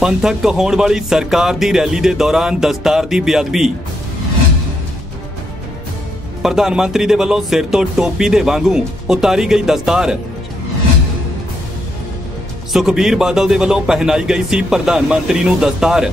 ਪੰਥਕ ਹੋਣ ਵਾਲੀ ਸਰਕਾਰ ਦੀ ਰੈਲੀ ਦੇ ਦੌਰਾਨ ਦਸਤਾਰ ਦੀ ਬੇਅਦਬੀ। ਪ੍ਰਧਾਨ ਮੰਤਰੀ ਦੇ ਵੱਲੋਂ ਸਿਰ ਤੋਂ ਟੋਪੀ ਦੇ ਵਾਂਗੂ ਉਤਾਰੀ ਗਈ ਦਸਤਾਰ। ਸੁਖਬੀਰ ਬਾਦਲ ਦੇ ਵੱਲੋਂ ਪਹਿਨਾਈ ਗਈ ਸੀ ਪ੍ਰਧਾਨ ਮੰਤਰੀ ਨੂੰ ਦਸਤਾਰ।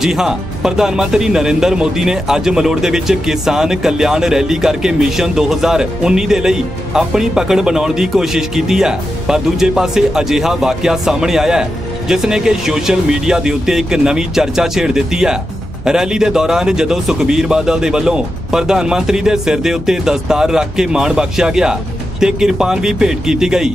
ਜੀ ਹਾਂ, ਪ੍ਰਧਾਨ ਮੰਤਰੀ ਨਰਿੰਦਰ ਮੋਦੀ ਨੇ ਅੱਜ ਮਲੋੜ ਦੇ ਵਿੱਚ ਕਿਸਾਨ ਕਲਿਆਣ ਰੈਲੀ ਕਰਕੇ ਮਿਸ਼ਨ 2019 ਦੇ ਲਈ ਆਪਣੀ ਪਕੜ ਬਣਾਉਣ ਦੀ ਕੋਸ਼ਿਸ਼ ਕੀਤੀ ਹੈ। ਪਰ ਦੂਜੇ ਪਾਸੇ ਅਜਿਹਾ ਵਾਕਿਆ ਸਾਹਮਣੇ ਆਇਆ ਹੈ, ਜਿਸ ਨੇ ਕਿ ਸੋਸ਼ਲ ਮੀਡੀਆ ਦੇ ਉੱਤੇ ਇੱਕ ਨਵੀਂ ਚਰਚਾ ਛੇੜ ਦਿੱਤੀ ਹੈ। ਰੈਲੀ ਦੇ ਦੌਰਾਨ ਜਦੋਂ ਸੁਖਬੀਰ ਬਾਦਲ ਦੇ ਵੱਲੋਂ ਪ੍ਰਧਾਨ ਮੰਤਰੀ ਦੇ ਸਿਰ ਦੇ ਉੱਤੇ ਦਸਤਾਰ ਰੱਖ ਕੇ ਮਾਣ ਬਖਸ਼ਿਆ ਗਿਆ ਤੇ ਕਿਰਪਾਨ ਵੀ ਭੇਟ ਕੀਤੀ ਗਈ।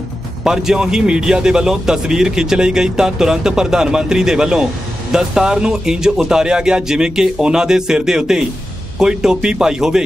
ਪਰ ਜਿਉਂ ਹੀ ਮੀਡੀਆ ਦੇ ਵੱਲੋਂ ਤਸਵੀਰ ਖਿੱਚ ਲਈ ਗਈ ਤਾਂ ਤੁਰੰਤ ਪ੍ਰਧਾਨ ਮੰਤਰੀ ਦੇ ਵੱਲੋਂ ਦਸਤਾਰ ਨੂੰ ਇੰਜ ਉਤਾਰਿਆ ਗਿਆ ਜਿਵੇਂ ਕਿ ਉਹਨਾਂ ਦੇ ਸਿਰ ਦੇ ਉੱਤੇ ਕੋਈ ਟੋਪੀ ਪਾਈ ਹੋਵੇ।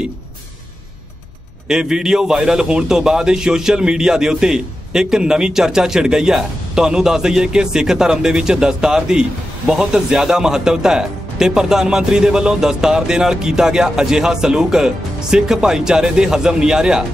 ਇਹ ਵੀਡੀਓ ਵਾਇਰਲ ਹੋਣ ਤੋਂ ਬਾਅਦ ਸੋਸ਼ਲ ਮੀਡੀਆ ਦੇ ਉੱਤੇ ਇੱਕ ਨਵੀਂ ਚਰਚਾ ਛਿੜ ਗਈ ਹੈ। ਤੁਹਾਨੂੰ ਦੱਸ ਦਈਏ ਕਿ ਸਿੱਖ ਧਰਮ ਦੇ ਵਿੱਚ ਦਸਤਾਰ ਦੀ ਬਹੁਤ ਜ਼ਿਆਦਾ ਮਹੱਤਵਤਾ ਹੈ ਤੇ ਪ੍ਰਧਾਨ ਮੰਤਰੀ ਦੇ ਵੱਲੋਂ ਦਸਤਾਰ ਦੇ ਨਾਲ ਕੀਤਾ ਗਿਆ ਅਜਿਹਾ ਸਲੂਕ ਸਿੱਖ ਭਾਈਚਾਰੇ ਦੇ ਹਜ਼ਮ ਨਹੀਂ ਆ ਰਿਹਾ।